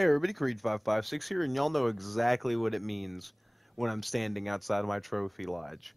Hey everybody, Kreed556 here, and y'all know exactly what it means when I'm standing outside of my trophy lodge.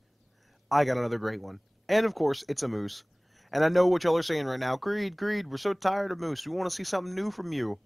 I got another great one. And of course, it's a moose. And I know what y'all are saying right now. Kreed, Kreed, we're so tired of moose. We want to see something new from you.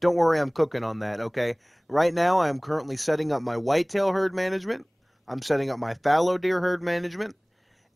Don't worry, I'm cooking on that, okay? Right now, I'm currently setting up my whitetail herd management. I'm setting up my fallow deer herd management.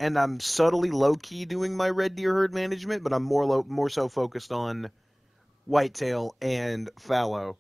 And I'm subtly low-key doing my red deer herd management, but I'm more, more so focused on whitetail, and fallow.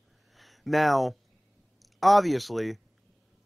Now, obviously,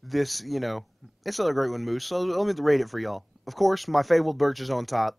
this, you know, it's a great one, Moose. So let me rate it for y'all. Of course, my fabled birch is on top.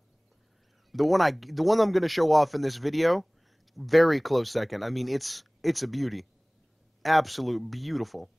The one I, the one I'm gonna show off in this video, very close second. I mean, it's it's a beauty, absolute beautiful.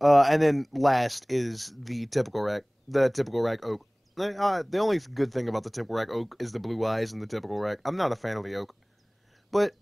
Uh, and then last is the typical rack, the typical rack oak. Uh, the only good thing about the typical rack oak is the blue eyes and the typical rack. I'm not a fan of the oak, but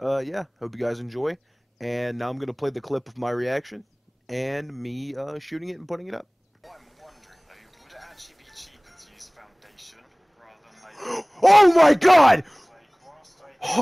uh, yeah, hope you guys enjoy. And now I'm going to play the clip of my reaction and me uh, shooting it and putting it up. Oh my god!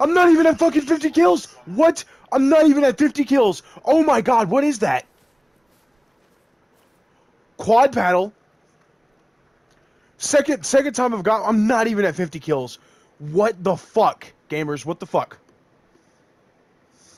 I'm not even at fucking 50 kills! What? I'm not even at 50 kills! Oh my god, what is that? Quad paddle. Second second time I've got I'm not even at 50 kills. What the fuck? Gamers, what the fuck?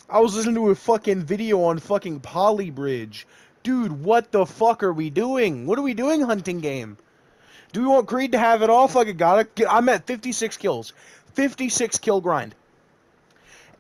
I was listening to a fucking video on fucking Polybridge. Dude, what the fuck are we doing? What are we doing, hunting game? Do we want Kreed to have it all? Fucking got it. I'm at 56 kills. 56 kill grind.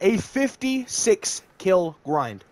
A 56 kill grind.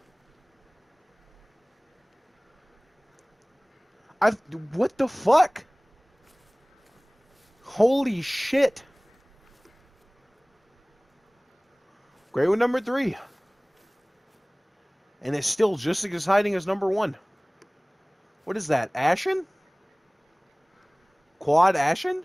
I've. What the fuck? Holy shit. Great one number three and it's still just as exciting as number one. What is that? Ashen? Quad Ashen?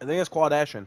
I think it's Quad Ashen.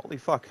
Holy fuck.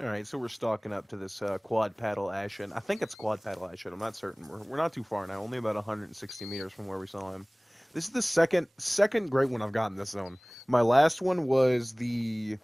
Alright, so we're stalking up to this uh, Quad Paddle Ashen. I think it's Quad Paddle Ashen. I'm not certain. We're, we're not too far now. Only about 160 meters from where we saw him. This is the second second great one I've gotten this zone. My last one was the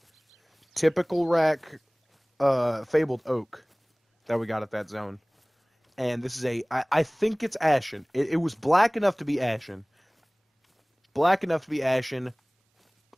typical rack uh, fabled oak that we got at that zone. And this is a, I, I think it's ashen. It, it was black enough to be ashen. Black enough to be ashen.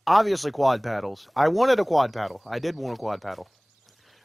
Obviously quad paddles. I wanted a quad paddle. I did want a quad paddle.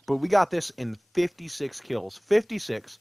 But we got this in 56 kills. 56.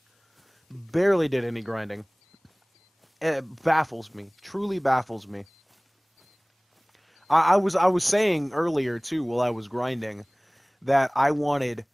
Barely did any grinding. It baffles me. Truly baffles me. I, I was I was saying earlier too while I was grinding that I wanted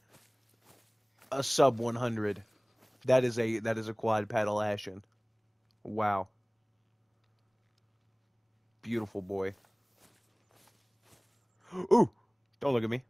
a sub 100. That is a that is a quad paddle ashen. Wow. Beautiful boy. Ooh, don't look at me.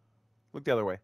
Look the other way.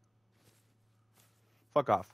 Fuck off.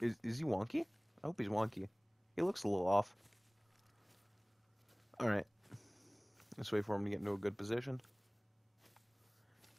Is is he wonky? I hope he's wonky. He looks a little off. All right. Let's wait for him to get into a good position.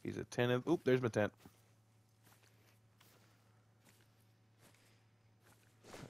He's attentive. Oop, there's my tent.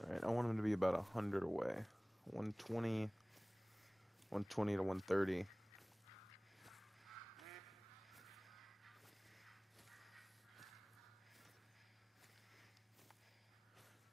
Alright, I want him to be about 100 away. 120, 120 to 130.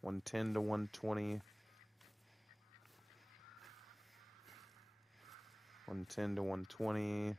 One ten to one twenty. One ten to one twenty.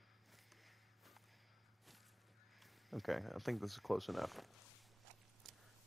Okay, I think this is close enough.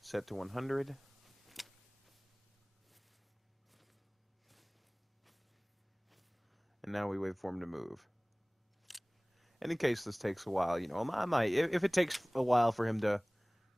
Set to 100. And now we wait for him to move. And in case this takes a while, you know, I might, if it takes a while for him to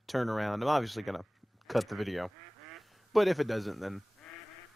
turn around, I'm obviously going to cut the video. But if it doesn't, then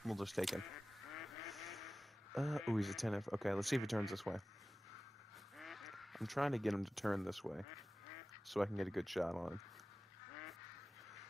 we'll just take him. Uh, oh, he's attentive. Okay, let's see if he turns this way. I'm trying to get him to turn this way so I can get a good shot on.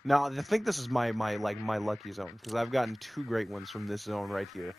Now, I think this is my, my like my lucky zone because I've gotten two great ones from this zone right here.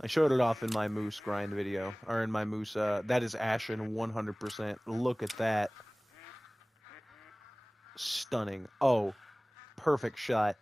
I showed it off in my moose grind video, or in my moose, uh, that is ashen 100%. Look at that. Stunning. Oh, perfect shot.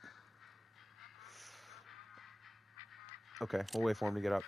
Okay, we'll wait for him to get up.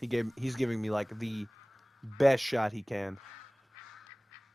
He gave, he's giving me, like, the best shot he can.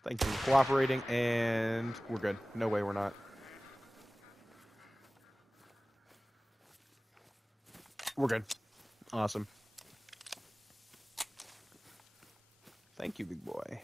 Thank you for cooperating, and we're good. No way we're not. We're good. Awesome. Thank you, big boy.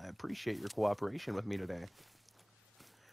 I appreciate your cooperation with me today.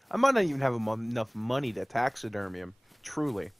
I might not even have enough money to taxidermy him, truly.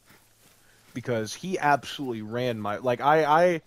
Because he absolutely ran my... Like, I... I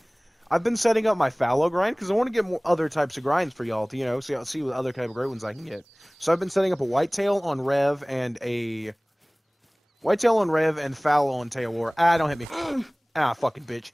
I've been setting up my fallow grind because I want to get more other types of grinds for y'all to, you know, see, see what other type of great ones I can get. So I've been setting up a whitetail on Rev and a... Whitetail on Rev and fallow on Tail War. Ah, don't hit me. ah, fucking bitch.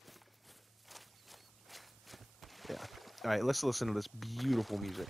Yeah. Alright, let's listen to this beautiful music.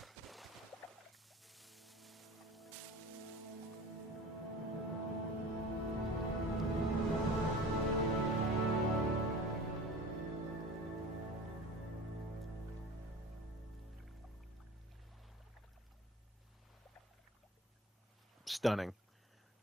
Stunning.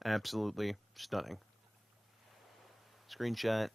Absolutely stunning. Screenshot.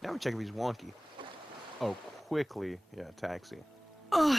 Now we check if he's wonky. Oh, quickly. Yeah, taxi. Ugh.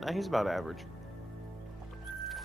Nah, he's about average.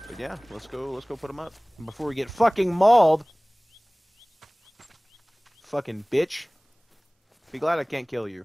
But yeah, let's go. Let's go put him up before we get fucking mauled. Fucking bitch. Be glad I can't kill you.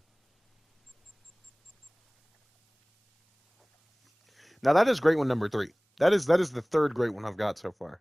Now that is great one number three. That is that is the third great one I've got so far,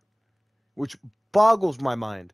which boggles my mind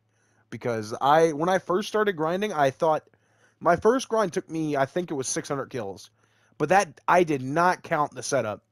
because I when I first started grinding, I thought my first grind took me I think it was 600 kills, but that I did not count the setup.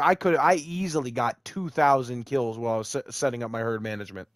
I could I easily got 2,000 kills while I was setting up my herd management,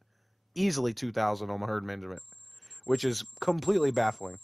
easily 2,000 on my herd management, which is completely baffling.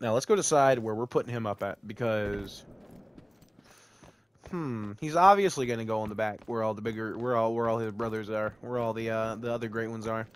Now let's go decide where we're putting him up at because Hmm. He's obviously gonna go in the back, where all the bigger, where all, where all his brothers are, where all the, uh, the other great ones are.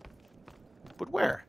But where?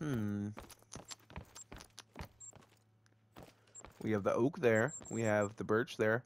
Hmm. We have the oak there. We have the birch there.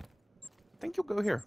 I think you'll go here.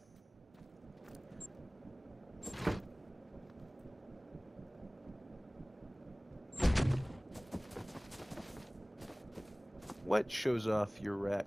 What shows off your rack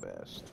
best?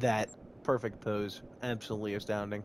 That perfect pose. Absolutely astounding.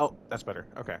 Oh, that's better. Okay.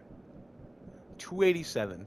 287.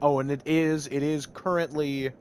Oh, and it is it is currently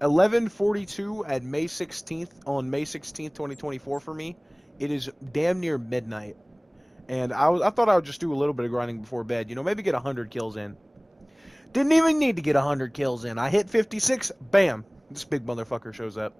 11:42 at May 16th on May 16th, 2024 for me. It is damn near midnight. And I, was, I thought I would just do a little bit of grinding before bed. You know, maybe get 100 kills in. Didn't even need to get 100 kills in. I hit 56, bam. This big motherfucker shows up.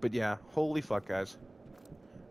But yeah, holy fuck, guys.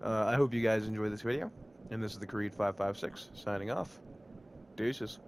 Uh, I hope you guys enjoyed this video. And this is the Kreed 556 signing off. Deuces.